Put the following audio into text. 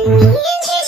一起。